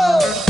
Oh!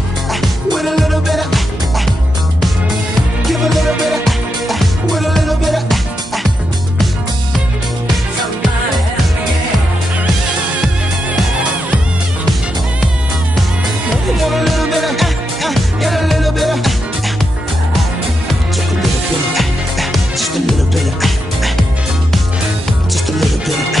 Just a little bit.